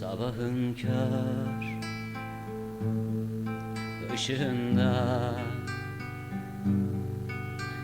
Sabahın kör ışığında.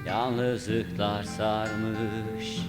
Yalnızlıklar sarmış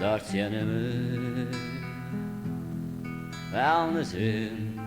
dört yanımı yalnızım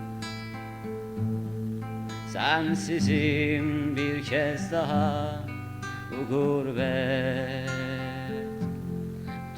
Sensizim bir kez daha bu gurbet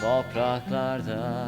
topraklarda.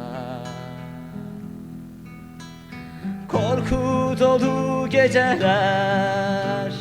Korku dolu geceler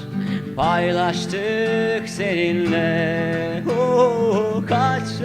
Paylaştık seninle. Oh, Kaç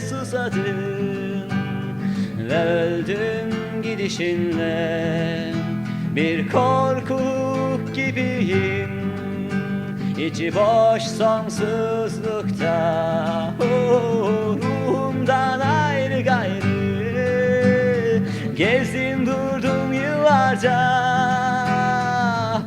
susadım Ve öldüm gidişinle Bir korkuluk gibiyim. İçi boş sonsuzlukta oh, Ruhumdan ayrı gayrı. Gezdim durdum yıllarca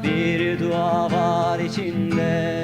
Bir dua var içinde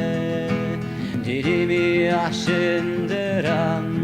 Dilimi aşındıran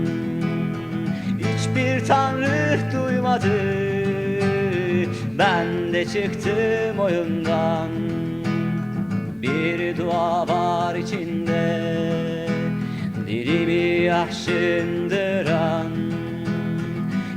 Hiçbir tanrı duymadı. Ben de çıktım oyundan. Bir dua var içinde. Dilimi aşındıran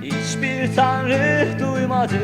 Hiçbir tanrı duymadı.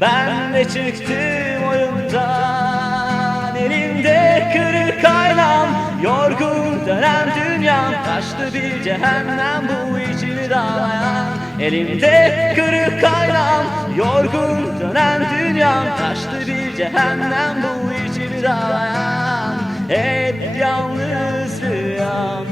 Ben de çıktım oyundan. Elimde kırık aynam Yorgun dönen dünyam Taşlı bir cehennem bu içimi dağlayan Elimde kırık aynam Yorgun dönen dünyam Taşlı bir cehennem bu içimi dağlayan Hep yalnızlığım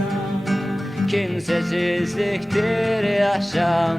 Kimsesizliktir yaşam.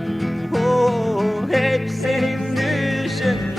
Oh, Hep senin düşündüğün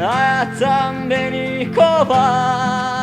Hayattan beni kovan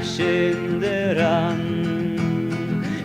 Aşındıran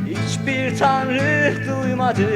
Hiçbir tanrı duymadı.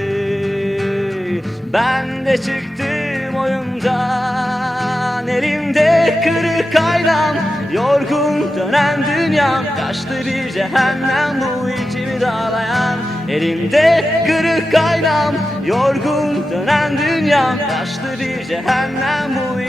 Ben de çıktım oyundan. Elimde kırık aynam Yorgun dönen dünyam. Taşlı bir cehennem bu içimi dağlayan. Elimde kırık aynam Yorgun dönen dünyam. Taşlı bir cehennem bu